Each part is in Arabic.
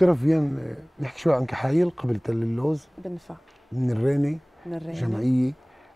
دكتورة فيان نحكي شوي عن كحايل قبل تل اللوز. بنفع. من الريني من الرينة جمعية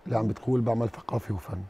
اللي عم بتقول بعمل ثقافة وفن.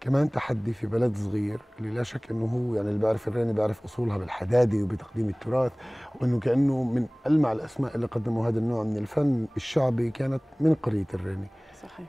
كمان تحدي في بلد صغير اللي لا شك إنه هو يعني اللي بيعرف الريني بيعرف أصولها بالحداده وبتقديم التراث وإنه كأنه من ألمع الأسماء اللي قدموا هذا النوع من الفن الشعبي كانت من قرية الريني. صحيح.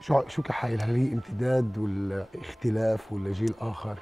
شو شو كحايل؟ هل هي امتداد ولا اختلاف ولا جيل آخر؟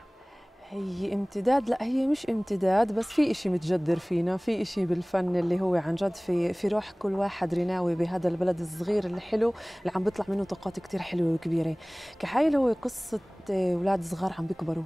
هي امتداد لا هي مش امتداد بس في إشي متجذر فينا في إشي بالفن اللي هو عن جد في في روح كل واحد ريناوي بهذا البلد الصغير اللي حلو اللي عم بيطلع منه طاقات كتير حلوة وكبيرة. كحايل هو قصة أولاد صغار عم بيكبروا.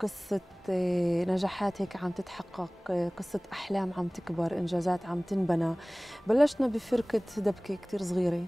قصة آه، نجاحات هيك عم تتحقق آه، قصة أحلام عم تكبر إنجازات عم تنبنى. بلشنا بفرقة دبكة كتير صغيرة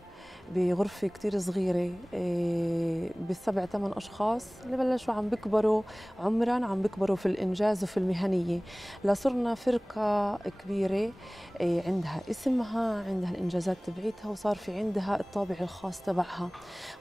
بغرفة كتير صغيرة آه، بسبع ثمان أشخاص اللي بلشوا عم بيكبروا عمرا عم بيكبروا في الإنجاز وفي المهنية. لصرنا فرقة كبيرة عندها اسمها عندها الإنجازات تبعيتها وصار في عندها الطابع الخاص تبعها.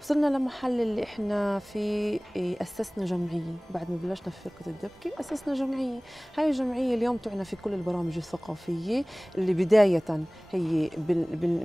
وصلنا لمحل اللي إحنا في آه، أسسنا جمعية بعد ما بلشنا في فرقة الدبكة أسسنا جمعية. هاي الجمعية اليوم تعنى في كل البرامج الثقافية اللي بداية هي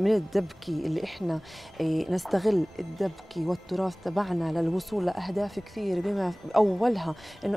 من الدبكة اللي إحنا إيه، نستغل الدبكة والتراث تبعنا للوصول لأهداف كثيرة بما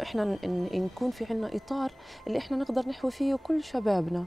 إحنا ن- ن- نكون في عنا إطار اللي إحنا نقدر نحوي فيه كل شبابنا.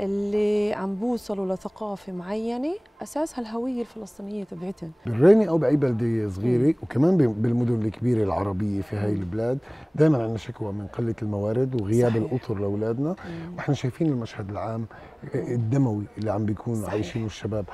اللي عم بوصلوا لثقافة معينة أساسها الهوية الفلسطينية تبعتهم. بالريني أو بأي بلدة صغيرة وكمان بالمدن الكبيرة العربية في هاي. البلاد دائما عندنا شكوى من قلة الموارد وغياب صحيح. الأطر لأولادنا. وإحنا شايفين المشهد العام الدموي اللي عم بيكون صحيح. عايشينه الشباب.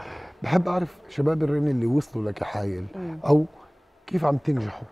بحب أعرف شباب الريني اللي وصلوا لكحايل. أو كيف عم تنجحوا؟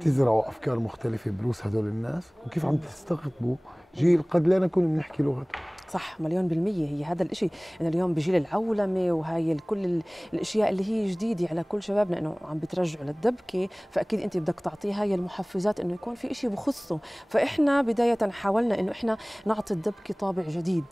تزرعوا أفكار مختلفة بروس هدول الناس وكيف عم تستقطبوا جيل قد لا نكون بنحكي لغته؟ صح مليون بالمية هي هذا الإشي. إنه اليوم بجيل العولمة وهاي كل ال- الأشياء اللي هي جديدة على كل شبابنا إنه عم بترجعوا للدبكة. فأكيد أنت بدك تعطيه هاي المحفزات إنه يكون في إشي بخصه. فإحنا بداية حاولنا إنه إحنا نعطي الدبكة طابع جديد.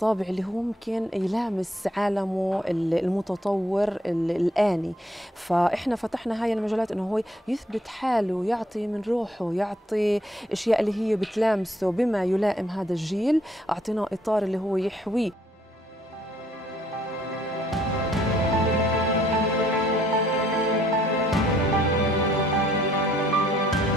طابع اللي هو ممكن يلامس عالمه ال- المتطور ال- الآني. فإحنا فتحنا هاي المجالات إنه هو يثبت حاله يعطي من روحه يعطي أشياء اللي هي بتلامسه بما يلائم هذا الجيل. أعطيناه إطار اللي هو يحويه.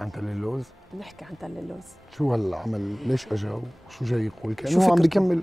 عن تل اللوز نحكي عن تل اللوز شو هالعمل ليش اجى وشو جاي يقول؟ شو كانه عم؟ بيكمل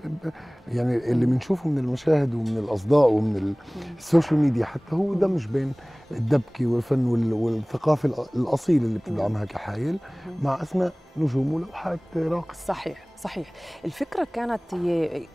يعني اللي بنشوفه من المشاهد ومن الأصداء ومن ال- ال social media حتى هو دمج بين الدبكة والفن وال- والثقافة الأصيلة اللي بتدعمها كحايل مع أسماء نجوم ولوحات راقصة. صحيح صحيح. الفكرة كانت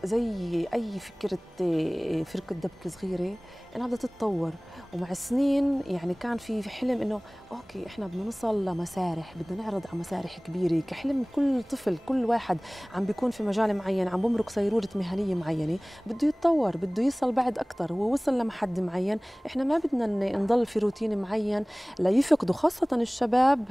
زي أي فكرة آه، فرقة دبكة صغيرة إنها بدها تتطور. ومع السنين يعني كان في حلم إنه okay إحنا بدنا نوصل لمسارح بدنا نعرض على مسارح كبيرة كحلم كل طفل كل واحد عم بيكون في مجال معين عم بمرق صيرورة مهنية معينة بده يتطور بده يصل بعد أكتر هو وصل لمحد معين إحنا ما بدنا نضل في روتين معين ليفقدوا خاصة الشباب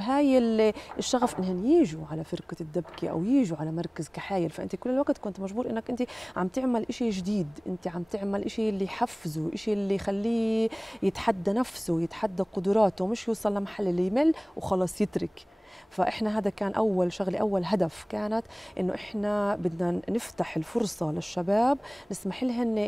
هاي ال- الشغف إنهم يجوا على فرقة الدبكة أو يجوا على مركز كحايل فأنت كل الوقت كنت مجبور إنك أنت عم تعمل إشي جديد أنت عم تعمل إشي اللي يحفزه إشي اللي يخليه يتحدى نفسه يتحدى قدراته مش يوصل لمحل اللي يمل وخلص يترك. فإحنا هذا كان أول شغلة أول هدف كانت إنه إحنا بدنا نفتح الفرصة للشباب نسمح لهم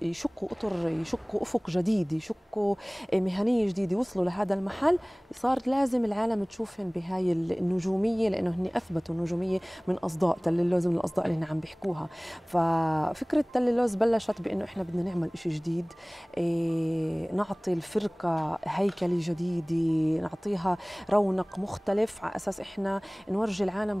يشقوا أطر يشقوا أفق جديد يشقوا مهنية جديدة يوصلوا لهذا المحل. صار لازم العالم تشوفهم بهاي النجومية لأنه هن أثبتوا النجومية من أصداء تل اللوز من الأصداء اللي عم بيحكوها. ففكرة تل اللوز بلشت بإنه إحنا بدنا نعمل إشي جديد إيه نعطي الفرقة هيكلة جديدة نعطيها رونق مختلف. على أساس إحنا نورجي العالم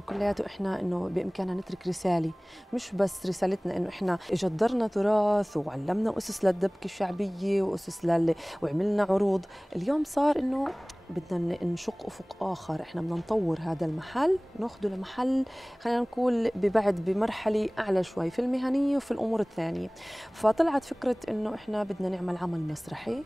كلياته إحنا إنه بإمكاننا نترك رسالة. مش بس رسالتنا إنه إحنا جدرنا تراث وعلمنا أسس للدبكة الشعبية وأسس لل وعملنا عروض. اليوم صار إنه بدنا نشق أفق آخر. إحنا بدنا نطور هذا المحل ناخذه لمحل خلينا نقول ببعد بمرحلة أعلى شوي في المهنية وفي الأمور الثانية. فطلعت فكرة إنه إحنا بدنا نعمل عمل مسرحي.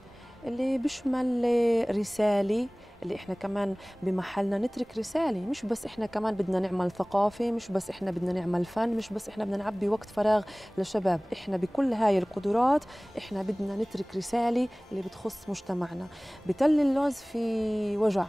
اللي بيشمل رساله اللي إحنا كمان بمحلنا نترك رساله مش بس إحنا كمان بدنا نعمل ثقافة مش بس إحنا بدنا نعمل فن مش بس إحنا بدنا نعبي وقت فراغ للشباب إحنا بكل هاي القدرات إحنا بدنا نترك رساله اللي بتخص مجتمعنا. بتل اللوز في وجع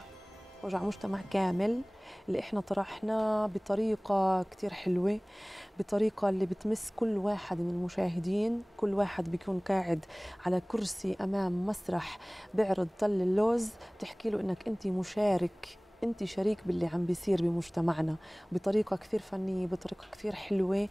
وجع مجتمع كامل. اللي إحنا طرحناه بطريقة كتير حلوة بطريقة اللي بتمس كل واحد من المشاهدين كل واحد بيكون قاعد على كرسي أمام مسرح بيعرض تل اللوز تحكي له إنك أنت مشارك أنت شريك باللي عم بيصير بمجتمعنا بطريقة كثير فنية بطريقة كثير حلوة.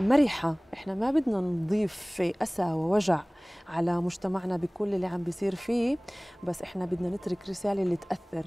مرحة إحنا ما بدنا نضيف أسى ووجع على مجتمعنا بكل اللي عم بيصير فيه بس إحنا بدنا نترك رسالة اللي تأثر.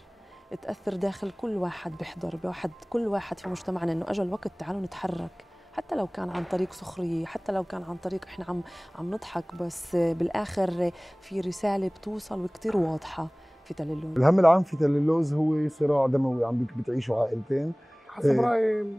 تاثر داخل كل واحد بيحضر بواحد كل واحد في مجتمعنا إنه أجى الوقت تعالوا نتحرك. حتى لو كان عن طريق سخرية حتى لو كان عن طريق إحنا عم عم نضحك بس بالآخر في رسالة بتوصل وكثير واضحة في تل اللوز الهم العام في تل اللوز هو صراع دموي عم بتعيشوا عائلتين. حسب رأيي.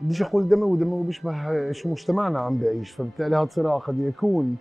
بديش أقول دموي دموي بيشبه شو مجتمعنا عم بيعيش فبالتالي هذا الصراع قد يكون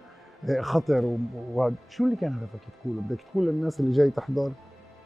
خطر. وهذا شو اللي كان هدفك تقوله؟ بدك تقول للناس اللي جاي تحضر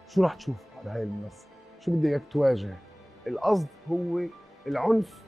شو راح تشوف على هاي المنصة. شو بدي إياك تواجه؟ القصد هو العنف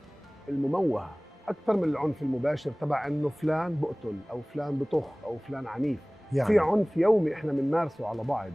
المموه أكثر من العنف المباشر تبع إنه فلان بقتل أو فلان بطخ أو فلان عنيف. يعني. في عنف يومي إحنا بنمارسه على بعض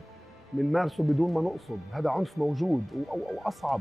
بنمارسه بدون ما نقصد. هذا عنف موجود أو أصعب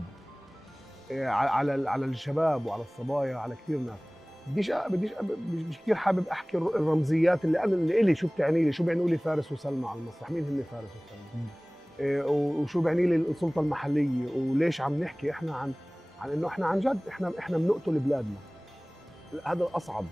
على على الشباب وعلى الصبايا على كثير ناس. بديش بديش مش كثير حابب أحكي الرمزيات اللي أنا اللي إلي شو بتعني لي شو بيعنوا لي فارس وسلمى على المسرح؟ مين هن فارس وسلمى؟ وشو بيعني لي السلطة المحلية؟ وليش عم نحكي إحنا عن عن إنه إحنا عن جد إحنا إحنا بنقتل بلادنا. هذا الأصعب.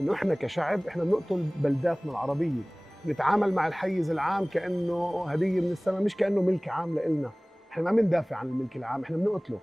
إنه إحنا كشعب إحنا بنقتل بلداتنا العربية. نتعامل مع الحيز العام كأنه هدية من السماء مش كأنه ملك عام لنا إحنا ما بندافع عن الملك العام إحنا بنقتله.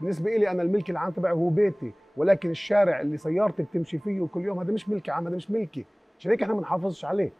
بالنسبة لي أنا الملك العام تبعي هو بيتي. ولكن الشارع اللي سيارتي بتمشي فيه كل يوم هذا مش ملك عام هذا مش ملكي. عشان هيك إحنا بنحافظش عليه.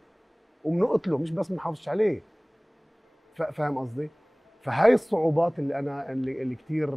وبنقتله مش بس بنحافظش عليه. فاهم قصدي؟ فهاي الصعوبات اللي أنا اللي, اللي كثير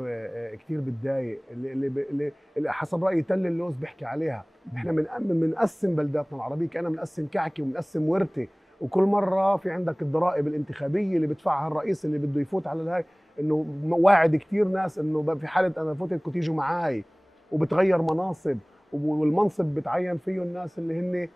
كثير بتضايق اللي, اللي, اللي حسب رايي تل اللوز بيحكي عليها. إحنا بنقسم بلداتنا العربية كاننا بنقسم كعكه وبنقسم ورثه وكل مرة في عندك الضرائب الانتخابية اللي بدفعها الرئيس اللي بده يفوت على الهاي إنه واعد كثير ناس إنه في حالة أنا فتت تيجوا معي وبتغير مناصب والمنصب بتعين فيه الناس اللي هن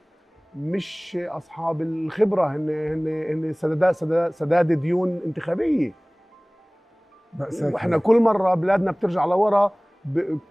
مش أصحاب الخبرة هن هن هن سداد سداد, ديون انتخابية. وإحنا كل مرة بلادنا بترجع لورا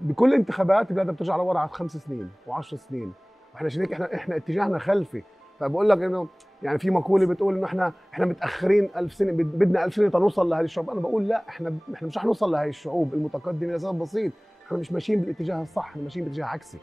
بكل انتخابات بلادنا بترجع لورا على خمس سنين و10 سنين. وإحنا عشان هيك؟ إحنا إحنا اتجاهنا خلفي. فبقول لك إنه يعني في مقولة بتقول إنه إحنا إحنا متأخرين ألف سنة بدنا ألف سنة تنوصل لهذه الشعوب. أنا بقول لا إحنا إحنا مش رح نوصل لهذه الشعوب المتقدمة. لسبب بسيط إحنا مش ماشيين بالاتجاه الصح إحنا ماشيين باتجاه عكسي.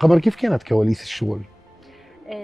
قمر كيف كانت كواليس الشغل؟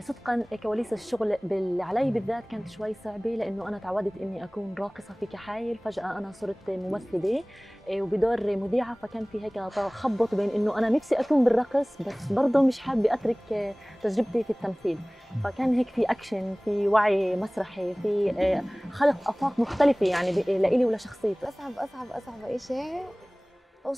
صدقا كواليس الشغل علي بالذات كانت شوي صعبة لأنه أنا تعودت إني أكون راقصة في كحايل فجأة أنا صرت ممثلة وبدور مذيعة فكان في هيك تخبط بين إنه أنا نفسي أكون بالرقص بس برضه مش حابة أترك تجربتي في التمثيل. فكان هيك في اكشن في وعي مسرحي في خلق آفاق مختلفة يعني لإلي ولشخصيتي أصعب أصعب أصعب شيء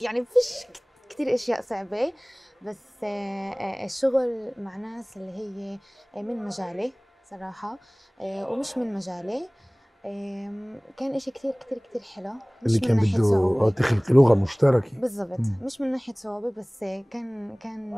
يعني فيش كثير إشياء صعبة. بس الشغل مع ناس اللي هي من مجالي صراحة ومش من مجالي كان إشي كتير كتير كتير حلو اللي كان بده تخلق لغة مشتركة. بالضبط مش من ناحية صعوبة بس كان كان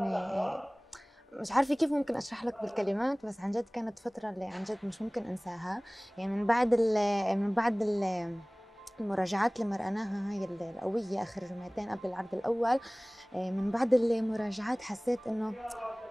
مش عارفة كيف ممكن أشرح لك بالكلمات بس عن جد كانت فترة اللي عن جد مش ممكن أنساها. يعني من بعد ال من بعد ال المراجعات اللي مرقناها هاي القوية آخر جمعتين قبل العرض الأول. من بعد المراجعات حسيت إنه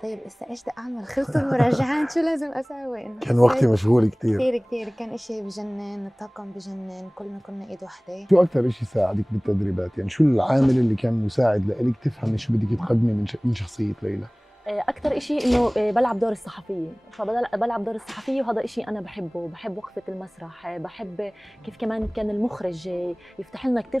طيب هسه إيش بدي أعمل؟ خلصوا المراجعات شو لازم أسوي؟ كان وقتي مشغول كثير كثير كثير كان إشي بجنن الطاقم بجنن كلنا كنا إيد وحدة. شو أكثر شيء ساعدك بالتدريبات؟ يعني شو العامل اللي كان مساعد لك تفهمي شو بدك تقدمي من من شخصية ليلى؟ أكثر شيء إنه آه، بلعب دور الصحفية. فبلعب دور الصحفية وهذا شيء أنا بحبه. بحب وقفة المسرح آه، بحب كيف كمان كان المخرج آه، يفتح لنا كثير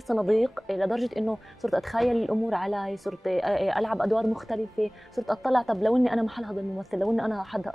صناديق لدرجة إنه صرت أتخيل الأمور علي صرت ألعب أدوار مختلفة صرت أطلع طب لو إني أنا محل هذا الممثل لو إني أنا حد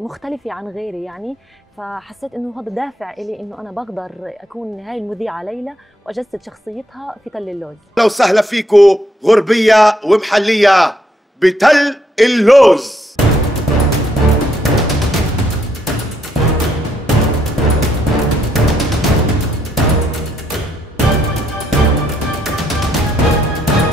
مختلفة عن غيري يعني. فحسيت إنه هذا دافع إلي إنه أنا بقدر أكون هاي المذيعة ليلى وأجسد شخصيتها في تل اللوز. لو سهله فيكو غربية ومحلية. بتل اللوز.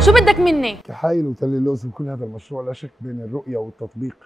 شو بدك مني؟ كحايل وتل اللوز بكل هذا المشروع لا شك بين الرؤية والتطبيق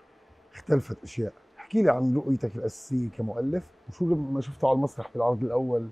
اختلفت أشياء. احكي لي عن رؤيتك الأساسية كمؤلف وشو لما شفته على المسرح بالعرض الأول؟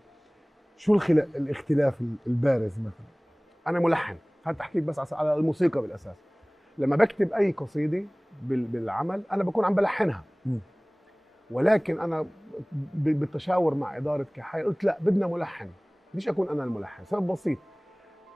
شو الاختلاف البارز مثلا؟ أنا ملحن. هذا تحكيك بس على الموسيقى بالأساس. لما بكتب أي قصيدة بالعمل أنا بكون عم بلحنها. ولكن أنا بالتشاور مع إدارة كحايل قلت لا بدنا ملحن. ليش أكون أنا الملحن. سبب بسيط.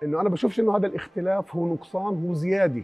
إنه أنا بشوفش إنه هذا الاختلاف هو نقصان هو زيادة.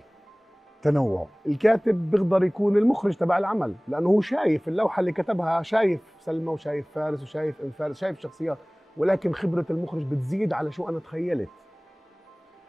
تنوع. الكاتب بيقدر يكون المخرج تبع العمل لأنه هو شايف اللوحة اللي كتبها شايف سلمى وشايف فارس وشايف فارس شايف شخصيات. ولكن خبرة المخرج بتزيد على شو أنا تخيلت.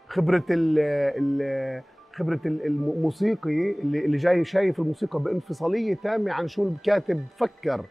خبرة ال خبرة الموسيقي اللي اللي جاي شايف الموسيقى بانفصالية تامة عن شو الكاتب فكر.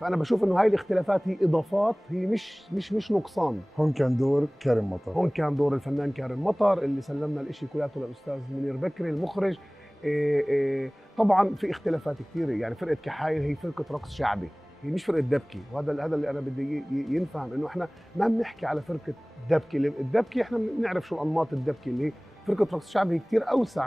فأنا بشوف إنه هاي الاختلافات هي إضافات هي مش مش مش نقصان. هون كان دور كارم مطر. هون كان دور الفنان كارم مطر اللي سلمنا الإشي كلياته للاستاذ منير بكري المخرج. إيه إيه طبعا في اختلافات كثيره يعني فرقة كحايل هي فرقة رقص شعبي. مش فرقة دبكي. وهذا هذا اللي أنا بدي ينفهم إنه إحنا ما بنحكي على فرقة دبكي. الدبكي إحنا بنعرف شو انماط الدبكي اللي هي فرقة رقص شعبي هي كثير أوسع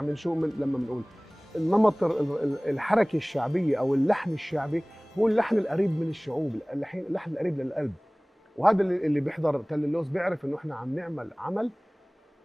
من شو من لما بنقول. النمط الحركة الشعبية أو اللحن الشعبي هو اللحن القريب من الشعوب اللحن القريب للقلب. وهذا اللي بيحضر تل اللوز بيعرف إنه إحنا عم نعمل عمل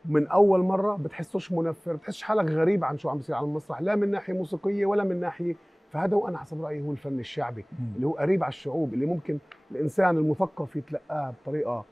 من أول مرة بتحسوش منفر بتحسش حالك غريب عن شو عم بيصير على المسرح. لا من ناحية موسيقية ولا من ناحية فهذا هو أنا حسب رايي هو الفن الشعبي اللي هو قريب على الشعوب اللي ممكن الإنسان المثقف يتلقاه بطريقة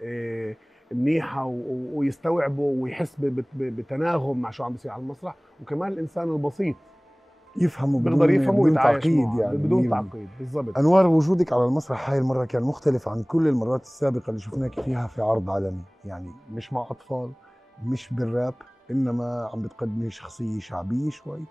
إيه منيحة ويستوعبه ويحس بتناغم مع شو عم بيصير على المسرح. وكمان الإنسان البسيط يفهمه بيقدر يفهمه بدون تعقيد يعني بدون تعقيد بالضبط. أنوار وجودك على المسرح هاي المرة كان مختلف عن كل المرات السابقة اللي شفناك فيها في عرض عالمي. يعني مش مع أطفال مش بالراب إنما عم بتقدمي شخصية شعبية شوي.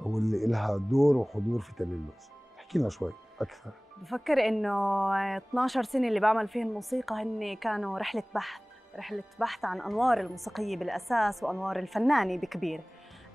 واللي لها دور وحضور في تل اللوز احكي لنا شوي أكثر. بفكر إنه 12 سنة اللي بعمل فيهم الموسيقى هن كانوا رحلة بحث رحلة بحث عن أنوار الموسيقية بالأساس وأنوار الفنانة بكبير.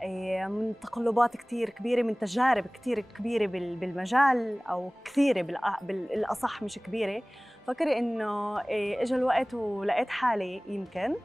إيه، من تقلبات كثير كبيرة من تجارب كثير كبيرة بالمجال أو كثيرة بالأصح مش كبيرة. فكر إنه إيه، اجى الوقت ولقيت حالي يمكن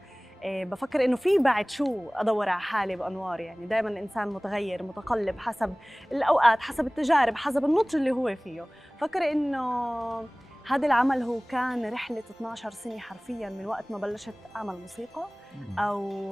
بفكر إنه في بعد شو أدور على حالي بأنوار يعني. دائما الإنسان متغير متقلب حسب الأوقات حسب التجارب حسب النضج اللي هو فيه. فكر إنه هذا العمل هو كان رحلة 12 سنة حرفيا من وقت ما بلشت أعمل موسيقى أو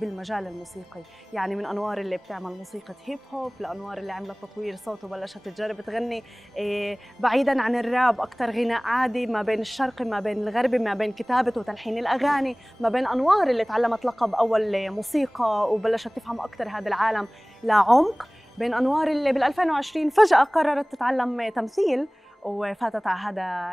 بالمجال الموسيقي. يعني من أنوار اللي بتعمل موسيقى هيب هوب لأنوار اللي عملت تطوير صوت وبلشت تجرب تغني إيه، بعيدا عن الراب أكثر غناء عادي ما بين الشرقي ما بين الغربي ما بين كتابة وتلحين الأغاني ما بين أنوار اللي تعلمت لقب أول موسيقى وبلشت تفهم أكثر هذا العالم لعمق. بين أنوار اللي بال 2020 فجأة قررت تتعلم تمثيل وفاتت على هذا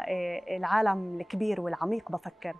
آه، العالم الكبير والعميق بفكر.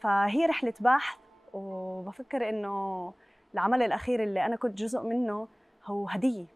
فهي رحلة بحث وبفكر إنه العمل الأخير اللي أنا كنت جزء منه هو هدية.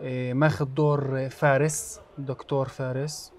إيه، ماخذ دور فارس دكتور فارس.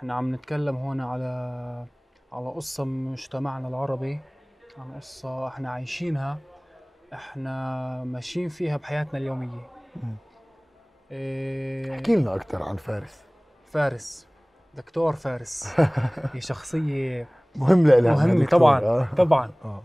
إحنا عم نتكلم هون على على قصة مجتمعنا العربي عن قصة إحنا عايشينها إحنا ماشيين فيها بحياتنا اليومية إيه احكي لنا أكثر عن فارس فارس دكتور فارس هي شخصية مهم لإلها مهم دكتور. طبعا آه. طبعا آه.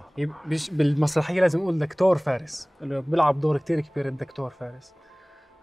بالمسرحية لازم نقول دكتور فارس اللي بيلعب دور كتير كبير الدكتور فارس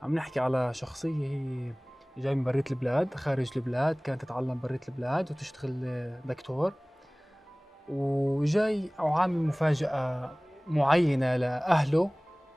عم نحكي على شخصية هي جاي من برية البلاد خارج البلاد كانت تتعلم برية البلاد وتشتغل آه، دكتور. وجاي أو عامل مفاجأة معينة لأهله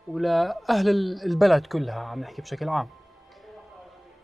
ولأهل ال- البلد كلها عم نحكي بشكل عام.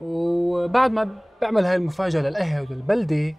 وبعد ما بيعمل هاي المفاجأة للأهل وللبلدة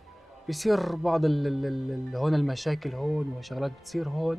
بيصير بعض ال ال ال هون المشاكل هون وشغلات بتصير هون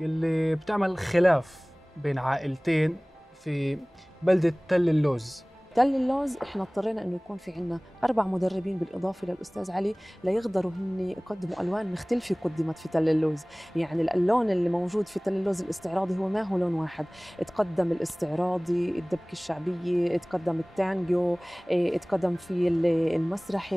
اللي بتعمل خلاف بين عائلتين في بلدة تل اللوز. تل اللوز إحنا اضطرينا إنه يكون في عنا أربع مدربين بالإضافة للاستاذ علي ليقدروا هن يقدموا ألوان مختلفة قدمت في تل اللوز. يعني اللون اللي موجود في تل اللوز الاستعراضي هو ما هو لون واحد؟ تقدم الاستعراضي الدبكة الشعبية تقدم التانجو إيه، تقدم في ال- المسرحي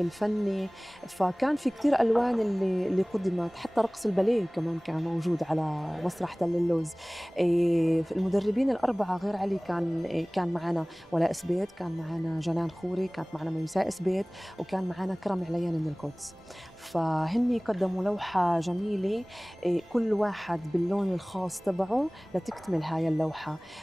الفني. فكان في كتير ألوان اللي اللي قدمت حتى رقص الباليه كمان كان موجود على مسرح تل اللوز. إيه، المدربين الأربعة غير علي كان إيه، كان معنا ولاء سبيت كان معنا جنان خوري كانت معنا ميساء سبيت وكان معنا كرم عليان من القدس. فهن قدموا لوحة جميلة إيه، كل واحد باللون الخاص تبعه لتكتمل هاي اللوحة.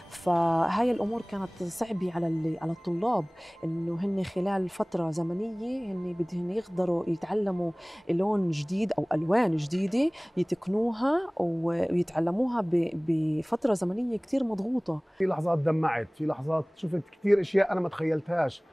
فهاي الأمور كانت صعبة على على الطلاب إنه هن خلال فترة زمنية هن بدهن يقدروا يتعلموا لون جديد أو ألوان جديدة يتقنوها ويتعلموها بفترة زمنية كتير مضغوطة. في لحظات دمعت في لحظات شفت كثير أشياء أنا ما تخيلتهاش.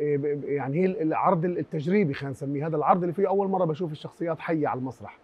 إيه يعني هي العرض التجريبي خلينا نسميه هذا العرض اللي فيه أول مرة بشوف الشخصيات حية على المسرح.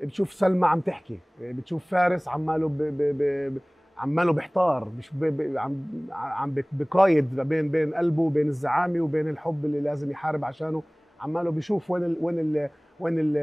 بتشوف سلمى عم تحكي إيه بتشوف فارس عماله ب ب ب عماله بيحتار مش عم عم بقايد بين بين قلبه وبين الزعامة وبين الحب اللي لازم يحارب عشانه. عماله بيشوف وين ال وين ال وين ال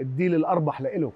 الديل الأربح لإله.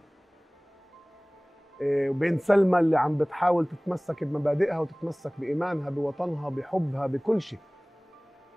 وبين سلمى اللي عم بتحاول تتمسك بمبادئها وتتمسك بإيمانها بوطنها بحبها بكل شيء.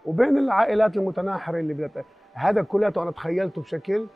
وبين العائلات المتناحرة اللي بدأت هذا كلياته أنا تخيلته بشكل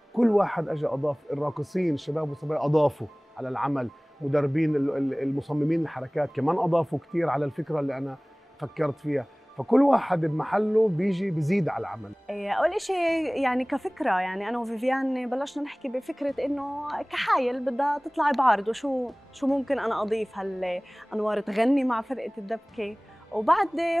كل واحد أجى أضاف الراقصين الشباب والصبايا أضافوا على العمل مدربين ال- ال- المصممين الحركات كمان أضافوا كتير على الفكرة اللي أنا فكرت فيها. فكل واحد بمحله بيجي بيزيد على العمل. إيه، أول شيء يعني كفكرة يعني أنا وفيفيان بلشنا نحكي بفكرة إنه كحايل بدها تطلع بعرض وشو شو ممكن أنا أضيف هالأنوار تغني مع فرقة الدبكة. وبعد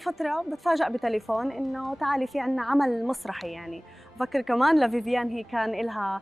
فترة بتفاجئ بتليفون إنه تعالي في عنا عمل مسرحي يعني بفكر كمان لفيفيان هي كان لها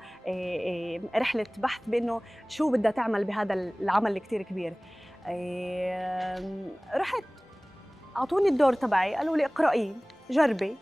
رحلة بحث بإنه شو بدها تعمل بهذا العمل اللي كثير كبير. إيه، رحت أعطوني الدور تبعي قالوا لي اقرأيه جربي.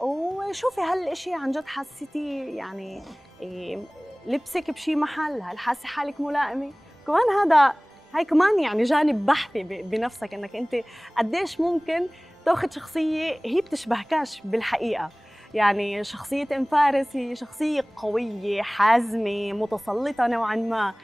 وشوفي هالشيء عن جد حسيتي يعني إيه، لبسك بشي محل هل حاسة حالك ملائمة؟ كمان هذا هاي كمان يعني جانب بحثي بنفسك إنك أنت قديش ممكن تأخذ شخصية هي بتشبهكاش بالحقيقة. يعني شخصية ام فارس هي شخصية قوية حازمة متسلطة نوعا ما.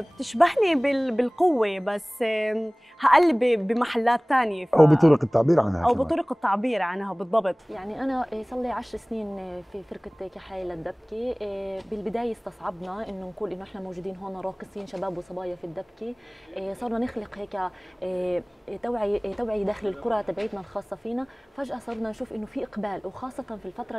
بتشبهني بال- بالقوة بس إيه، هقل ب- بمحلات تانية ف- أو بطرق التعبير عنها أو كمان. بطرق التعبير عنها بالضبط. يعني أنا إيه، صار لي 10 سنين إيه، في فرقة كحايل للدبكة إيه، بالبداية استصعبنا إنه نقول إنه إحنا موجودين هون راقصين شباب وصبايا في الدبكة إيه، صرنا نخلق هيك إيه، توعية إيه، توعية داخل القرى تبعيتنا الخاصة فينا. فجأة صرنا نشوف إنه في إقبال وخاصة في الفترة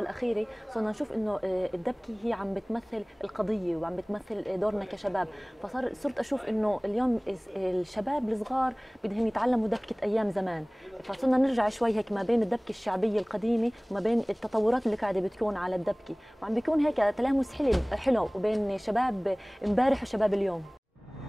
الأخيرة صرنا نشوف إنه إيه، الدبكة هي عم بتمثل القضية وعم بتمثل إيه، دورنا كشباب. فصار صرت أشوف إنه اليوم الشباب الصغار بدهم يتعلموا دبكة أيام زمان. فصرنا نرجع شوي هيك ما بين الدبكة الشعبية القديمة وما بين التطورات اللي قاعدة بتكون على الدبكة. وعم بيكون هيك تلامس حلو حلو وبين شباب امبارح وشباب اليوم.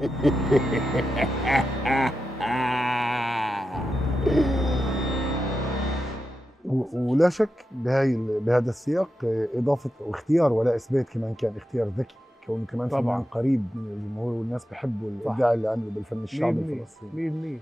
ولا شك بهاي بهذا السياق إضافة واختيار ولاء سبيت كمان كان اختيار ذكي. كونه كمان طبعاً. فنان قريب من الجمهور والناس بحبوا الإبداع اللي عمله بالفن الشعبي 100% الفلسطيني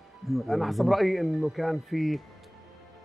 100% أنا حسب رأيي إنه كان في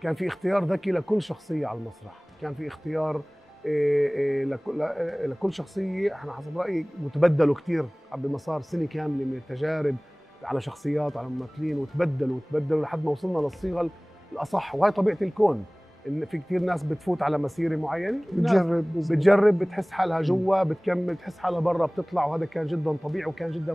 كان في اختيار ذكي لكل شخصية على المسرح. كان في اختيار إيه، لكل لا- لكل شخصية. إحنا حسب رأيي وتبدلوا كثير بمسار سنة كاملة من التجارب على شخصيات على ممثلين وتبدلوا وتبدلوا لحد ما وصلنا للصيغة الأصح وهي طبيعة الكون. إن في كثير ناس بتفوت على مسيره معينه بتجرب. بتجرب بتحس حالها جوا بتكمل بتحس حالها برا بتطلع وهذا كان جدا طبيعي وكان جدا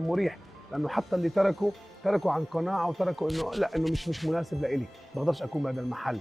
مريح. لأنه حتى اللي تركوا تركوا عن قناعة وتركوا إنه لا إنه مش مش مناسب لإلي. بقدرش أكون بهذا المحل.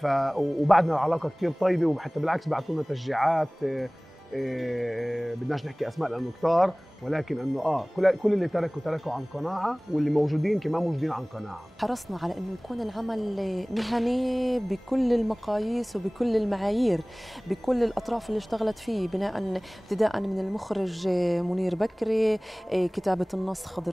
ف وبعدنا العلاقة كثير طيبة وحتى بالعكس بعثوا لنا تشجيعات آه، إيه بدناش نحكي أسماء لأنه كتار ولكن إنه آه كل كل اللي تركوا تركوا عن قناعة واللي موجودين كمان موجودين عن قناعة. حرصنا على إنه يكون العمل مهني بكل المقاييس وبكل المعايير بكل الأطراف اللي اشتغلت فيه بناء ابتداء من المخرج منير بكري كتابة النص خضر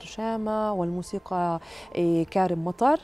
شامة والموسيقى كارم مطر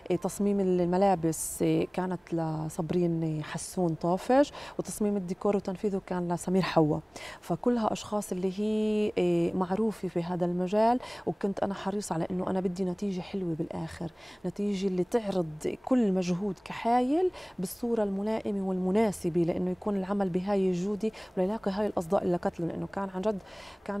تصميم الملابس كانت لصبرين حسون طافج وتصميم الديكور وتنفيذه كان لسمير حوا فكلها أشخاص اللي هي معروفة في هذا المجال وكنت أنا حريصة على أنه أنا بدي نتيجة حلوة بالآخر. نتيجة اللي تعرض كل مجهود كحايل بالصورة الملائمة والمناسبة لأنه يكون العمل بهاي الجودة وليلاقي هاي الأصداء اللي قتلوا لأنه كان عن جد كان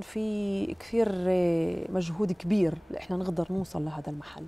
في كثير مجهود كبير لإحنا نقدر نوصل لهذا المحل.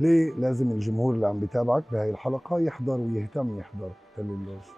ليه لازم الجمهور اللي عم بيتابعك بهاي الحلقة يحضر ويهتم يحضر تل اللوز؟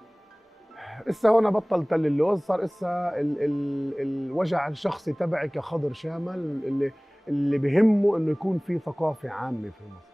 إسا هون بطل تل اللوز صار إسا ال ال الوجع الشخصي تبعي كخضر شامل اللي اللي بهمه إنه يكون في ثقافة عامة في مصر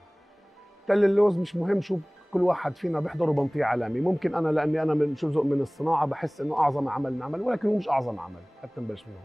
تل اللوز مش مهم شو كل واحد فينا بيحضر وبنطيه علامه ممكن أنا لأني أنا من جزء من الصناعة بحس إنه أعظم عمل نعمل ولكن هو مش أعظم عمل حتى نبلش منه.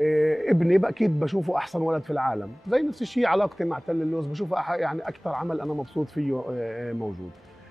ابني أكيد بشوفه أحسن ولد في العالم. زي نفس الشيء علاقتي مع تل اللوز بشوفه يعني أكثر عمل أنا مبسوط فيه إيه موجود.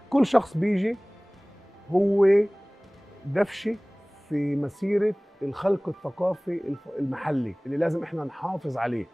كل شخص بيجي هو دفشه في مسيرة الخلق الثقافي المحلي اللي لازم إحنا نحافظ عليه.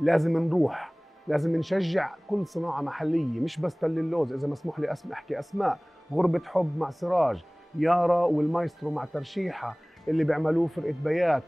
لازم نروح لازم نشجع كل صناعة محلية مش بس تل اللوز. إذا مسموح لي اسم أحكي أسماء. غربة حب مع سراج يارا والمايسترو مع ترشيحة اللي بيعملوه فرقة بيات.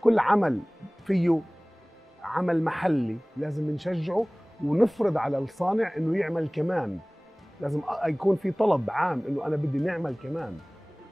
كل عمل فيه عمل محلي لازم نشجعه ونفرض على الصانع إنه يعمل كمان. لازم يكون في طلب عام إنه أنا بدي نعمل كمان.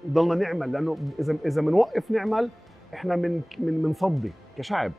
وضلنا نعمل لأنه إذا إذا بنوقف نعمل إحنا من من بنصدي كشعب.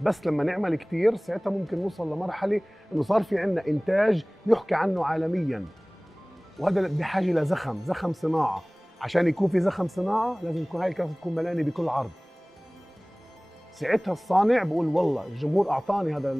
بس لما نعمل كثير ساعتها ممكن نوصل لمرحلة إنه صار في عندنا إنتاج يحكى عنه عالميا. وهذا بحاجه لزخم زخم صناعة. عشان يكون في زخم صناعة لازم يكون هاي الكاسه تكون ملانة بكل عرض. ساعتها الصانع بقول والله الجمهور أعطاني هذا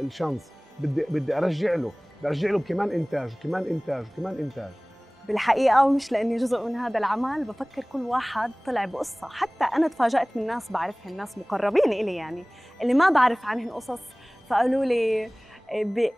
الشانس. بدي بدي أرجع له. بدي أرجع له كمان إنتاج وكمان إنتاج وكمان إنتاج. بالحقيقة ومش لأني جزء من هذا العمل بفكر كل واحد طلع بقصة. حتى أنا تفاجأت من ناس بعرفهم ناس مقربين إلي يعني اللي ما بعرف عنهم قصص فقالوا لي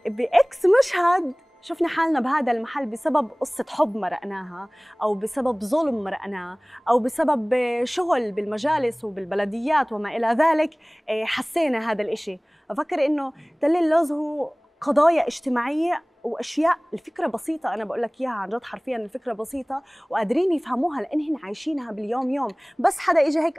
بإكس مشهد شفنا حالنا بهذا المحل بسبب قصة حب مرقناها أو بسبب ظلم مرقناه أو بسبب شغل بالمجالس وبالبلديات وما إلى ذلك حسينا هذا الإشي. أفكر إنه تل اللوز هو قضايا اجتماعية وأشياء الفكرة بسيطة أنا بقول لك إياها عن جد حرفيا الفكرة بسيطة وقادرين يفهموها لانهن عايشينها باليوم يوم. بس حدا اجى هيك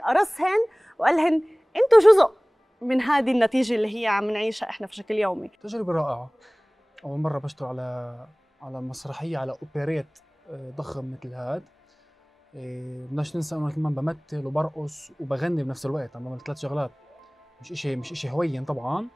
قرصهن وقال لهن أنتم جزء من هذه النتيجة اللي هي عم نعيشها إحنا بشكل يومي. تجربة رائعة. أول مرة بشتغل على على مسرحية على اوبريت ضخم مثل هاد. بدناش ننسى أنه كمان بمثل وبرقص وبغني بنفس الوقت عم بعمل ثلاث شغلات. مش اشي مش إشي هوين طبعا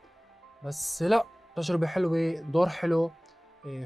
بس لا تجربة حلوة دور حلو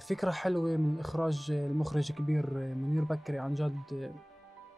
فكرة حلوة من إخراج المخرج الكبير منير بكري. عن جد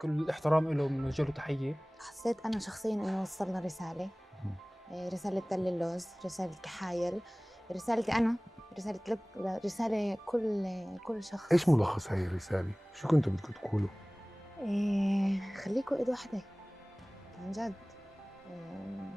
كل الاحترام له بنوجه له تحية. حسيت أنا شخصيا إنه وصلنا رسالة. رسالة تل اللوز رسالة كحايل رسالتي أنا. رسالة لك رسالة كل كل شخص. إيش ملخص هاي الرسالة؟ شو كنتوا بدكم تقولوا؟ إيه خليكوا إيد واحدة. عن جد. إيه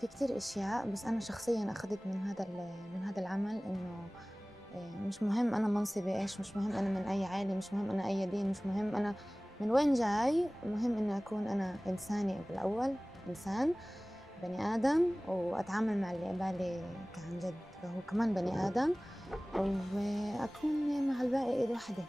في كتير أشياء بس أنا شخصيا أخذت من هذا من هذا العمل إنه مش مهم أنا منصبي إيش مش مهم أنا من أي عائله مش مهم أنا أي دين مش مهم أنا من وين جاي. مهم انه أكون أنا انساني بالأول إنسان. بني آدم وأتعامل مع اللي قبالي كعن جد هو كمان بني آدم وأكون مع الباقي ايد واحدة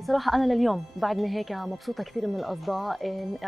صراحة أنا لليوم بعدني هيك مبسوطة كثير من الأصداء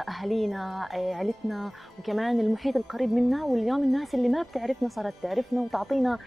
أهالينا عيلتنا وكمان المحيط القريب منا واليوم الناس اللي ما بتعرفنا صارت تعرفنا وتعطينا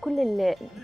كل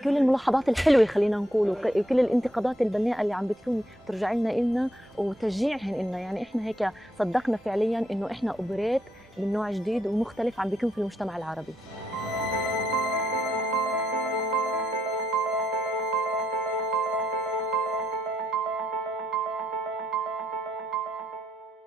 كل الملاحظات الحلوة خلينا نقول وكل الانتقادات البناءة اللي عم بتكون ترجع لنا إلنا وتشجيعهن إلنا. يعني إحنا هيك صدقنا فعليا إنه إحنا أوبريت من نوع جديد ومختلف عم بيكون في المجتمع العربي.